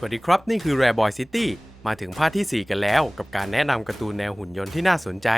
สวัสดีครับ นี่คือ Rare Boy City มาถึงภาคที่ 4 กันแล้ว กับการแนะนำการ์ตูนแนวหุ่นยนต์ที่น่าสนใจ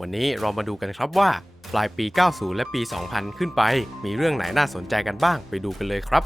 วันนี้เรามาดูกันครับว่า ปลายปี 90 และปี 2000 ขึ้นไป มีเรื่องไหนน่าสนใจกันบ้างไปดูกันเลยครับ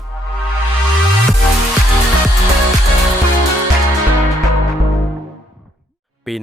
ปี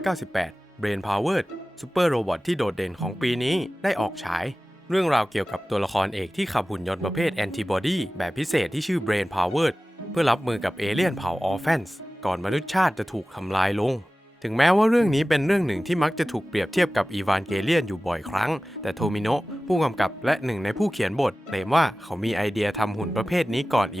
1998 Brain Powered ซูเปอร์โรบอทที่โดดเด่นของปีนี้ได้ออกฉาย เรื่องราวเกี่ยวกับตัวละครเอกที่ขับหุ่นยนต์ประเภทแอนติบอดีแบบพิเศษที่ชื่อ Brain Powered เพื่อรับมือกับเอเลี่ยนเผ่าออฟเฟนส์ก่อนมนุษยชาติจะถูกทำลายลง ถึงแม้ว่าเรื่องนี้เป็นเรื่องหนึ่งที่มักจะถูกเปรียบเทียบกับอีวานเกเลียนอยู่บ่อยครั้ง แต่โทมิโนะผู้กำกับและหนึ่งในผู้เขียนบทเคลมว่าเขามีไอเดียทำหุ่นประเภทนี้ก่อนอี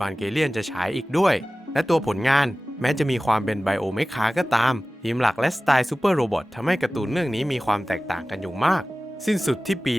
วานเกเลียนจะฉายอีกด้วย และตัวผลงานแม้จะมีความเป็นไบโอเมคาก็ตาม ทีมหลักและสไตล์ซูเปอร์โรบอททำให้การ์ตูนเรื่องนี้มีความแตกต่างกันอยู่มาก สิ้นสุดที่ปี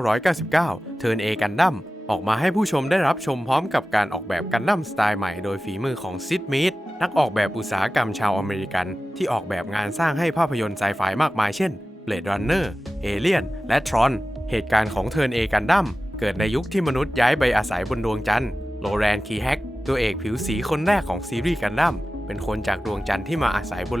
1999 เทิร์นเอกันดั้ม ออกมาให้ผู้ชมได้รับชมพร้อมกับการออกแบบกันดั้มสไตล์ใหม่โดยฝีมือของซิดมีดนักออกแบบอุตสาหกรรมชาวอเมริกัน ที่ออกแบบงานสร้างให้ภาพยนตร์ไซไฟมากมายเช่น Blade Runner Alien และ Tron เหตุการณ์ของเทิร์นเอกันดั้มเกิดในยุคที่มนุษย์ย้ายไปอาศัยบนดวงจันทร์โลแรนคีแฮกตัวเอกผิวสีคนแรกของซีรีส์กันดั้มเป็นคนจากดวงจันทร์ที่มาอาศัยบน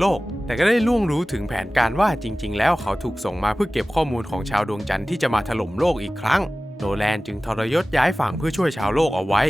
โลก แต่ก็ได้ล่วงรู้ถึงแผนการว่าจริง ๆ แล้วเขาถูกส่งมาเพื่อเก็บข้อมูลของชาวดวงจันทร์ที่จะมาถล่มโลกอีกครั้ง โนแลนจึงทรยศย้ายฝั่งเพื่อช่วยชาวโลกเอาไว้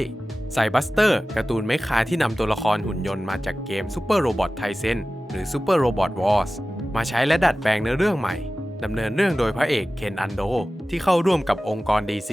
ไซบัสเตอร์การ์ตูนเมคาที่นำตัวละครหุ่นยนต์มาจากเกม Super Robot t y s o n หรือ Super Robot Wars มาใช้และดัดแปลงเนื้อเรื่องใหม่ดำเนินเรื่องโดยพระเอกเคนอันโดที่เข้าร่วมกับองค์กร DC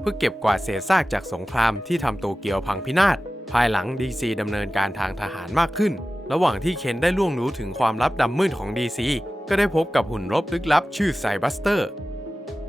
เพื่อเก็บกวาดเศษซากจากสงครามที่ทำโตเกียวพังพินาศ ภายหลัง DC ดำเนินการทางทหารมากขึ้น ระหว่างที่เคนได้ล่วงรู้ถึงความลับดำมืดของ DC ก็ได้พบกับหุ่นรบลึกลับชื่อไซบัสเตอร์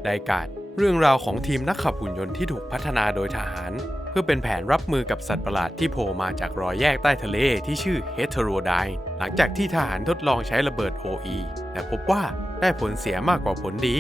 ไดการ์ด เรื่องราวของทีมนักขับหุ่นยนต์ที่ถูกพัฒนาโดยทหาร เพื่อเป็นแผนรับมือกับสัตว์ประหลาดที่โผล่มาจากรอยแยกใต้ทะเลที่ชื่อเฮตโรไดหลังจากที่ทหารทดลองใช้ระเบิด OE แต่พบว่าได้ผลเสียมากกว่าผลดี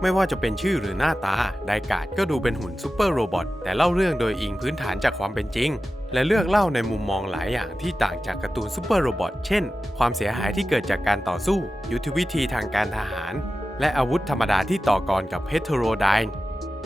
ไม่ว่าจะเป็นชื่อหรือหน้าตา ไดกาดก็ดูเป็นหุ่นซูเปอร์โรบอทแต่เล่าเรื่องโดยอิงพื้นฐานจากความเป็นจริง และเลือกเล่าในมุมมองหลายอย่างที่ต่างจากการ์ตูนซูเปอร์โรบอทเช่น ความเสียหายที่เกิดจากการต่อสู้ ยุทธวิธีทางการทหาร และอาวุธธรรมดาที่ต่อกรกับเฮตโรไดน์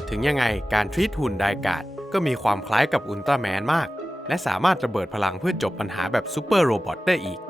ถึงยังไงการทรีตหุ่นไดการ์ดก็มีความคล้ายกับอุลตร้าแมนมาก และสามารถระเบิดพลังเพื่อจบปัญหาแบบซูเปอร์โรบอทได้อีก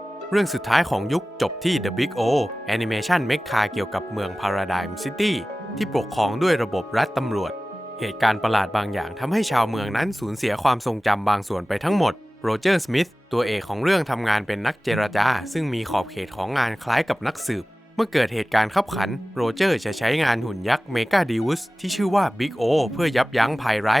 เรื่องสุดท้ายของยุคจบที่ The Big O แอนิเมชันเมคคาเกี่ยวกับเมือง Paradigm City ที่ปกครองด้วยระบบรัฐตำรวจ เหตุการณ์ประหลาดบางอย่างทำให้ชาวเมืองนั้นสูญเสียความทรงจำบางส่วนไปทั้งหมดโรเจอร์สมิธตัวเอกของเรื่องทำงานเป็นนักเจรจา ซึ่งมีขอบเขตของงานคล้ายกับนักสืบ เมื่อเกิดเหตุการณ์ขับขัน โรเจอร์จะใช้งานหุ่นยักษ์เมกาดิวสที่ชื่อว่าบิ๊กโอเพื่อยับยั้งภัยร้าย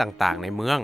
ต่างๆ ในเมือง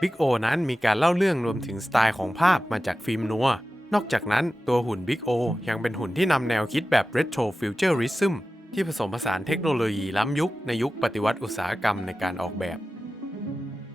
บิ๊กโอนั้นมีการเล่าเรื่องรวมถึงสไตล์ของภาพมาจากฟิล์มนัวนอกจากนั้นตัวหุ่นบิ๊กโอยังเป็นหุ่นที่นำแนวคิดแบบ Retro Futurism ที่ผสมผสานเทคโนโลยีล้ำยุคในยุคปฏิวัติอุตสาหกรรมในการออกแบบ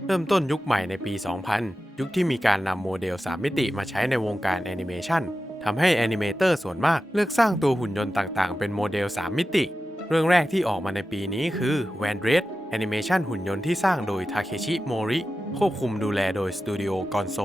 เริ่มต้นยุคใหม่ในปี 2000 ยุคที่มีการนำโมเดล 3 มิติมาใช้ในวงการแอนิเมชัน ทำให้แอนิเมเตอร์ส่วนมากเลือกสร้างตัวหุ่นยนต์ต่างๆ เป็นโมเดล 3 มิติ เรื่องแรกที่ออกมาในปีนี้คือ v a n r e d แอนิเมชันหุ่นยนต์ที่สร้างโดยทาเคชิโมริควบคุมดูแลโดยสตูดิโอกอนโซ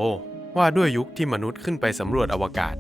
ว่าด้วยยุคที่มนุษย์ขึ้นไปสำรวจอวกาศ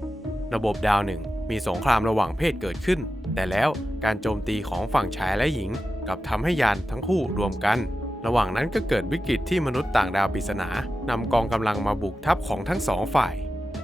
ระบบดาวหนึ่งมีสงครามระหว่างเพศเกิดขึ้น แต่แล้วการโจมตีของฝั่งชายและหญิงกลับทำให้ยานทั้งคู่รวมกัน ระหว่างนั้นก็เกิดวิกฤตที่มนุษย์ต่างดาวปริศนานำกองกำลังมาบุกทัพของทั้งสองฝ่าย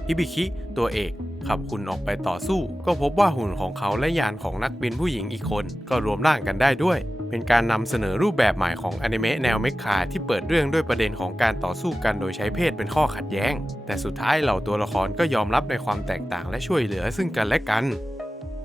ฮิบิคิ ตัวเอก ขับหุ่นออกไปต่อสู้ ก็พบว่าหุ่นของเขาและยานของนักบินผู้หญิงอีกคน ก็รวมร่างกันได้ด้วย เป็นการนำเสนอรูปแบบใหม่ของอนิเมะแนวเมคคาที่เปิดเรื่องด้วยประเด็นของการต่อสู้กันโดยใช้เพศเป็นข้อขัดแย้ง แต่สุดท้ายเหล่าตัวละครก็ยอมรับในความแตกต่างและช่วยเหลือซึ่งกันและกัน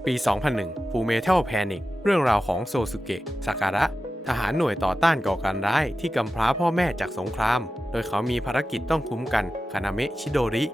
ปี 2001 Full Metal Panic เรื่องราวของโซสุเกะซาการะทหารหน่วยต่อต้านก่อการร้ายที่กำพร้าพ่อแม่จากสงคราม โดยเขามีภารกิจต้องคุ้มกันคานาเมะชิโดริ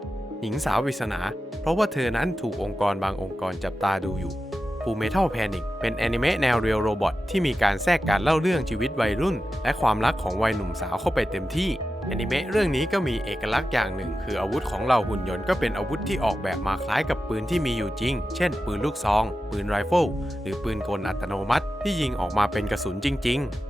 หญิงสาวปริศนา เพราะว่าเธอนั้นถูกองค์กรบางองค์กรจับตาดูอยู่ Full Metal Panic เป็นแอนิเมะแนวเรียลโรบอทที่มีการแทรกการเล่าเรื่องชีวิตวัยรุ่น และความรักของวัยหนุ่มสาวเข้าไปเต็มที่แอนิเมะเรื่องนี้ก็มีเอกลักษณ์อย่างหนึ่ง คืออาวุธของเหล่าหุ่นยนต์ก็เป็นอาวุธที่ออกแบบมาคล้ายกับปืนที่มีอยู่จริง เช่น ปืนลูกซอง ปืนไรเฟิลหรือปืนกลอัตโนมัติ ที่ยิงออกมาเป็นกระสุนจริง ๆ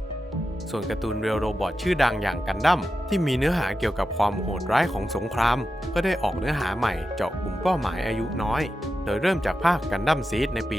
ส่วนการ์ตูนเรียลโรบอทชื่อดังอย่างกันดั้มที่มีเนื้อหาเกี่ยวกับความโหดร้ายของสงคราม ก็ได้ออกเนื้อหาใหม่เจาะกลุ่มเป้าหมายอายุน้อย โดยเริ่มจากภาคกันดั้มซีดในปี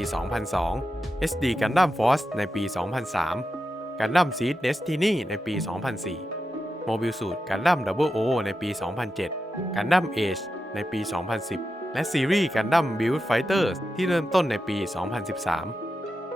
2002 SD กันดั้มฟอสในปี 2003กันดั้มซีดเดสตินีในปี 2004 โมบิลสูตรกันดั้มดับเบิลโอในปี 2007 Gundam Age ในปี 2010 และซีรีส์ Gundam Build Fighters ที่เริ่มต้นในปี 2013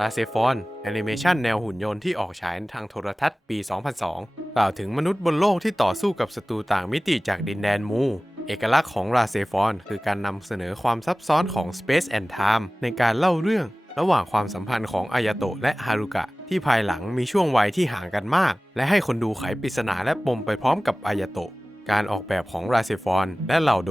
ลาเซฟอนแอนิเมชันแนวหุ่นยนต์ที่ออกฉายทางโทรทัศน์ปี 2002 กล่าวถึงมนุษย์บนโลกที่ต่อสู้กับศัตรูต่างมิติจากดินแดนมู เอกลักษณ์ของราเซฟอนคือการนำเสนอความซับซ้อนของ Space and Time ในการเล่าเรื่องระหว่างความสัมพันธ์ของอายาโตะและฮารุกะ ที่ภายหลังมีช่วงวัยที่ห่างกันมาก และให้คนดูไขปริศนาและปมไปพร้อมกับอายาโตะการออกแบบของราเซฟอนและเหล่าโด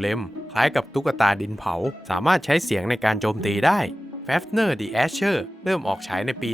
เลม คล้ายกับตุ๊กตาดินเผา สามารถใช้เสียงในการโจมตีได้ f a f n e r the Asher เริ่มออกฉายในปี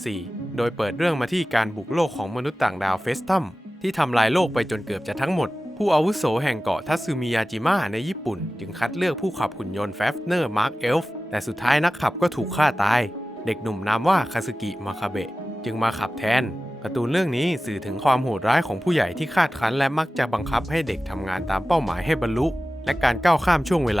2004 โดยเปิดเรื่องมาที่การบุกโลกของมนุษย์ต่างดาวเฟสตัมที่ทำลายโลกไปจนเกือบจะทั้งหมด ผู้อาวุโสแห่งเกาะทัตสึมิยาจิมะในญี่ปุ่น จึงคัดเลือกผู้ขับหุ่นยนต์ f a f n e r Mark Elf แต่สุดท้ายนักขับก็ถูกฆ่าตาย เด็กหนุ่มนามว่าคาสึกิมาคาเบะจึงมาขับแทนการ์ตูนเรื่องนี้สื่อถึงความโหดร้ายของผู้ใหญ่ที่คาดคั้นและมักจะบังคับให้เด็กทำงานตามเป้าหมายให้บรรลุ และการก้าวข้ามช่วงเวล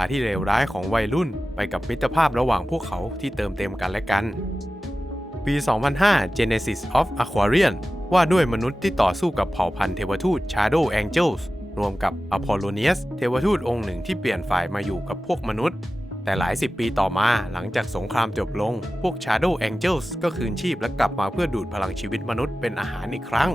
าที่เลวร้ายของวัยรุ่น ไปกับมิตรภาพระหว่างพวกเขาที่เติมเต็มกันและกัน ปี 2005 Genesis of Aquarian ว่าด้วยมนุษย์ที่ต่อสู้กับเผ่าพันธุ์เทวทูต Shadow Angels รวมกับ Apollonius เทวทูตองค์หนึ่งที่เปลี่ยนฝ่ายมาอยู่กับพวกมนุษย์ แต่หลายสิบปีต่อมาหลังจากสงครามจบลง พวก Shadow Angels ก็คืนชีพและกลับมาเพื่อดูดพลังชีวิตมนุษย์เป็นอาหารอีกครั้ง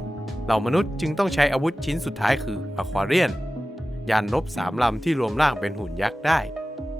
เหล่ามนุษย์จึงต้องใช้อาวุธชิ้นสุดท้ายคือ Aquarian ยานรบสามลำที่รวมร่างเป็นหุ่นยักษ์ได้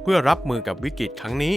เพื่อรับมือกับวิกฤตครั้งนี้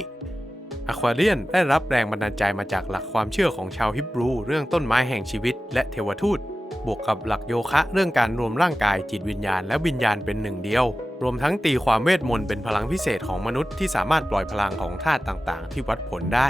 อควาเรียนได้รับแรงบันดาลใจมาจากหลักความเชื่อของชาวฮิบรู เรื่องต้นไม้แห่งชีวิต และเทวทูต บวกกับหลักโยคะเรื่องการรวมร่างกายจิตวิญญาณและวิญญาณเป็นหนึ่งเดียว รวมทั้งตีความเวทมนต์เป็นพลังพิเศษของมนุษย์ที่สามารถปล่อยพลังของธาตุต่างๆ ที่วัดผลได้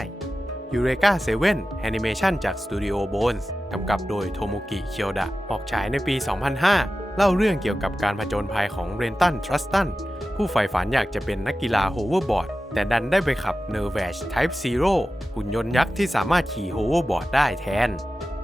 ยูเรกาเซเว่นแอนิเมชันจากสตูดิโอโบนส์กำกับโดยโทโมกิ เคียวดะ ออกฉายในปี 2005 เล่าเรื่องเกี่ยวกับการผจญภัยของเรนตันทรัสตันผู้ใฝ่ฝันอยากจะเป็นนักกีฬาโฮเวอร์บอร์ดแต่ดันได้ไปขับ n e r v a g Type Zero หุ่นยนต์ยักษ์ที่สามารถขี่โฮเวอร์บอร์ดได้แทน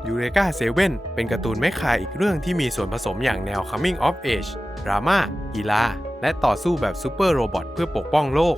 ยูเรกาเซเว่นเป็นการ์ตูนไม่คายอีกเรื่องที่มีส่วนผสมอย่างแนว Coming of Age ดราม่ากีฬา และต่อสู้แบบซูเปอร์โรบอทเพื่อปกป้องโลก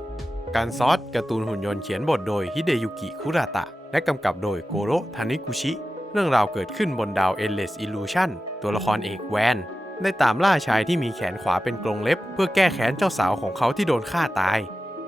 การซอสการ์ตูนหุ่นยนต์เขียนบทโดยฮิเดยุกิคุระตะ และกำกับโดยโกโรทานิกุชิ เรื่องราวเกิดขึ้นบนดาว Endless Illusion ตัวละครเอกแวน ได้ตามล่าชายที่มีแขนขวาเป็นกรงเล็บ เพื่อแก้แค้นเจ้าสาวของเขาที่โดนฆ่าตาย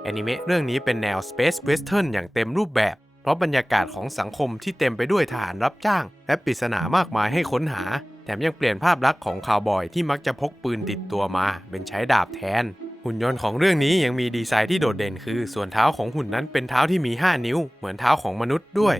แอนิเมะเรื่องนี้เป็นแนว Space Western อย่างเต็มรูปแบบ เพราะบรรยากาศของสังคมที่เต็มไปด้วยทหารรับจ้าง และปริศนามากมายให้ค้นหา แถมยังเปลี่ยนภาพลักษณ์ของคาวบอยที่มักจะพกปืนติดตัวมา เป็นใช้ดาบแทน หุ่นยนต์ของเรื่องนี้ยังมีดีไซน์ที่โดดเด่นคือ ส่วนเท้าของหุ่นนั้นเป็นเท้าที่มี 5 นิ้ว เหมือนเท้าของมนุษย์ด้วย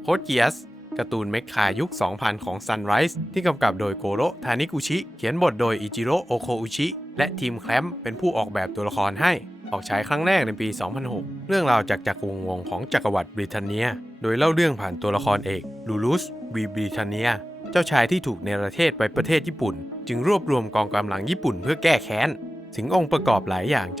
โคดเกียส การ์ตูนเมคคายุค 2000 ของ Sunrise ที่กำกับโดยโกโรทานิกุชิ เขียนบทโดยอิจิโร่โอโคอุชิ และทีมแคลมเป็นผู้ออกแบบตัวละครให้ ออกฉายครั้งแรกในปี 2006 เรื่องราวจากจักรวงวงของจักรวรรดิบริเทเนีย โดยเล่าเรื่องผ่านตัวละครเอกลูลุสวีบริเทเนีย เจ้าชายที่ถูกเนรเทศไปประเทศญี่ปุ่น จึงรวบรวมกองกำลังญี่ปุ่นเพื่อแก้แค้น สิ่งองค์ประกอบหลายอย่างจ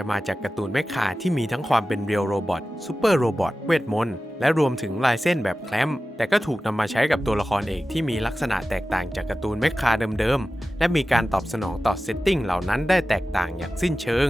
ะมาจากการ์ตูนแมคคาที่มีทั้งความเป็นเรียลโรบอทซูเปอร์โรบอทเวทมนต์และรวมถึงลายเส้นแบบแคลมแต่ก็ถูกนำมาใช้กับตัวละครเอกที่มีลักษณะแตกต่างจากการ์ตูนแมคคาเดิมๆ และมีการตอบสนองต่อเซตติ้งเหล่านั้นได้แตกต่างอย่างสิ้นเชิง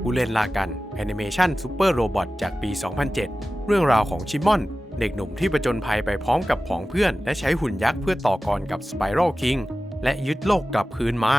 ผู้เลนลากันแอนิเมชันซูเปอร์โรบอทจากปี 2007 เรื่องราวของชิมอน เด็กหนุ่มที่ประจนภัยไปพร้อมกับผองเพื่อน และใช้หุ่นยักษ์เพื่อต่อกรกับสไปรัลคิงและยึดโลกกลับคืนมา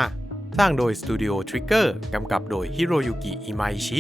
สร้างโดยสตูดิโอทริกเกอร์กำกับโดยฮิโรยุกิอิมาอิชิ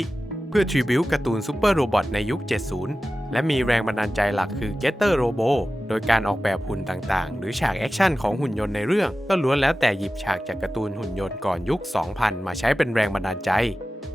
เพื่อทริบิวการ์ตูนซูเปอร์โรบอทในยุค 70 และมีแรงบันดาลใจหลักคือ Getter Robo โดยการออกแบบหุ่นต่างๆ หรือฉากแอคชั่นของหุ่นยนต์ในเรื่อง ก็ล้วนแล้วแต่หยิบฉากจากการ์ตูนหุ่นยนต์ก่อนยุค 2000 มาใช้เป็นแรงบันดาลใจ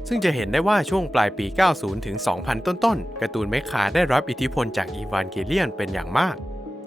ซึ่งจะเห็นได้ว่าช่วงปลายปี 90 ถึง 2000 ต้นๆการ์ตูนเมคคาได้รับอิทธิพลจากอีวานเกเลียนเป็นอย่างมาก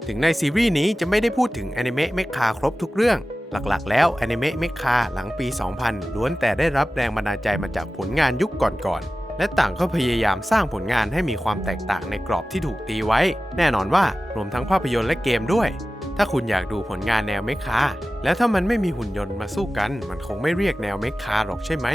ถึงในซีรีส์นี้จะไม่ได้พูดถึงแอนิเมะเมคคาครบทุกเรื่อง หลักๆ แล้วแอนิเมะเมคคาหลังปี 2000 ล้วนแต่ได้รับแรงบันดาลใจมาจากผลงานยุคก่อนๆ และต่างก็พยายามสร้างผลงานให้มีความแตกต่างในกรอบที่ถูกตีไว้ แน่นอนว่ารวมทั้งภาพยนตร์และเกมด้วย ถ้าคุณอยากดูผลงานแนวเมคคาแล้วถ้ามันไม่มีหุ่นยนต์มาสู้กัน มันคงไม่เรียกแนวเมคคาหรอกใช่ไหม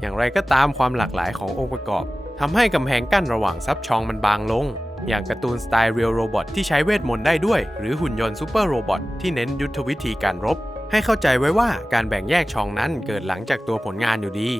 อย่างไรก็ตามความหลากหลายขององค์ประกอบทำให้กำแพงกั้นระหว่างซับชองมันบางลงอย่างการ์ตูนสไตล์เรียลโรบอทที่ใช้เวทมนต์ได้ด้วย หรือหุ่นยนต์ซูเปอร์โรบอทที่เน้นยุทธวิธีการรบ ให้เข้าใจไว้ว่าการแบ่งแยกช่องนั้นเกิดหลังจากตัวผลงานอยู่ดี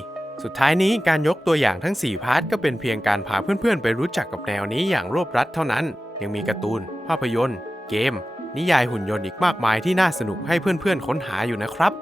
สุดท้ายนี้การยกตัวอย่างทั้ง 4 พาร์ทก็เป็นเพียงการพาเพื่อนๆ ไปรู้จักกับแนวนี้อย่างรวบรัดเท่านั้น ยังมีการ์ตูน ภาพยนตร์ เกม นิยายหุ่นยนต์อีกมากมายที่น่าสนุกให้เพื่อนๆ ค้นหาอยู่นะครับ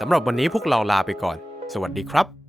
สำหรับวันนี้พวกเราลาไปก่อนสสวัสดีครับ